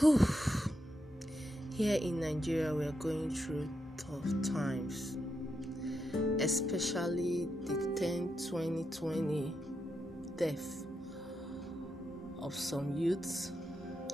Whew. Here in Nigeria, we are going through tough times, especially the 10 2020 death of some youths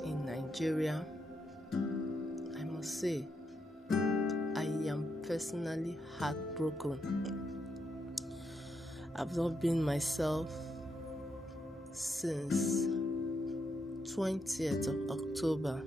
in Nigeria. I must say, I am personally heartbroken. I've not been myself since 20th of October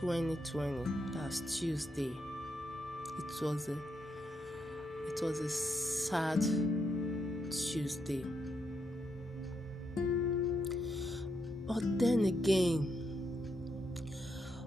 2020. That's Tuesday. It was a it was a sad Tuesday. But then again,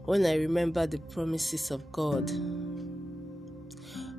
when I remember the promises of God,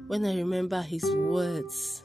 when I remember His words,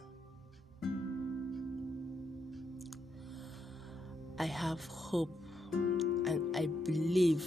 I have hope and I believe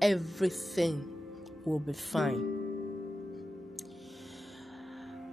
everything will be fine.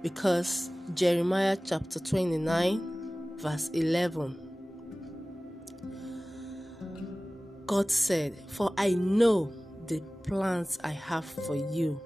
Because Jeremiah chapter 29, verse 11, God said, For I know the plans I have for you,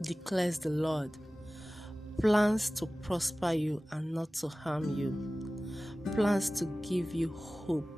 declares the Lord plans to prosper you and not to harm you, plans to give you hope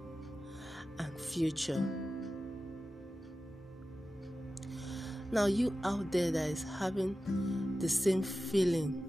and future. Now, you out there that is having the same feeling,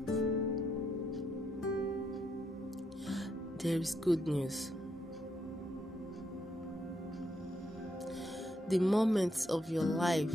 there is good news. The moments of your life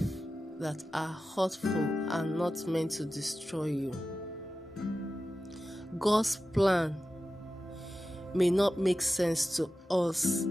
that are hurtful are not meant to destroy you. God's plan may not make sense to us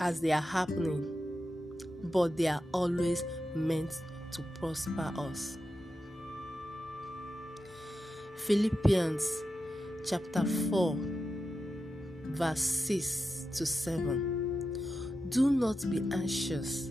as they are happening, but they are always meant to prosper us. Philippians chapter 4, verse 6 to 7. Do not be anxious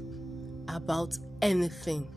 about anything,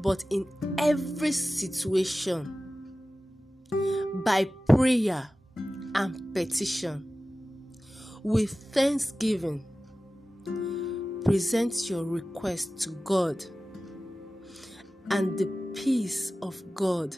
but in every situation, by prayer and petition, with thanksgiving, present your request to God, and the peace of God,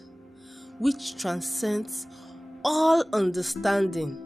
which transcends all understanding,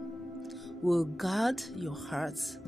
will guard your hearts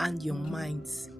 and your minds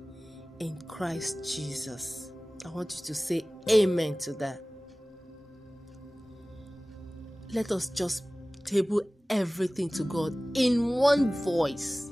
in Christ Jesus. I want you to say amen to that. Let us just table everything to God in one voice.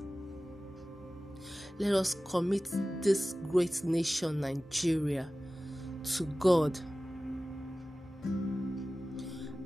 Let us commit this great nation, Nigeria, to God.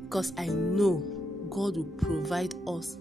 Because I know God will provide us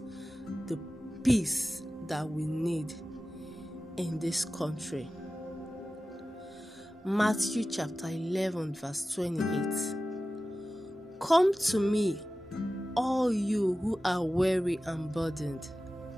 the peace that we need in this country. Matthew chapter 11, verse 28. Come to me, all you who are weary and burdened,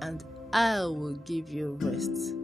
and I will give you rest.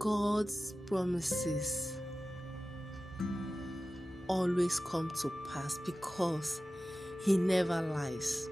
God's promises always come to pass because He never lies.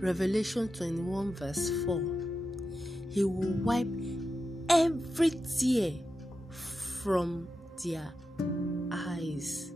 Revelation 21, verse 4 He will wipe every tear from their eyes.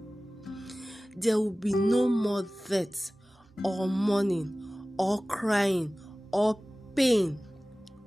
There will be no more death, or mourning, or crying, or pain,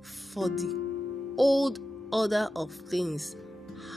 for the old order of things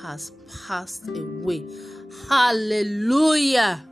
has passed away. Hallelujah!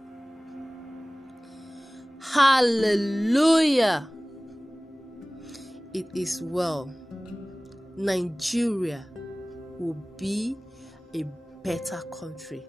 Hallelujah! It is well. Nigeria will be a better country.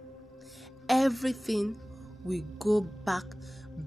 Everything will go back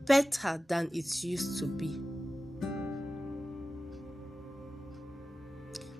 better than it used to be.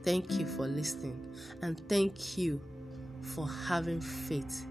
Thank you for listening and thank you for having faith.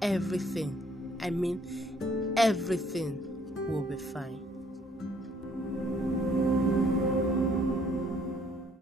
Everything, I mean, everything will be fine.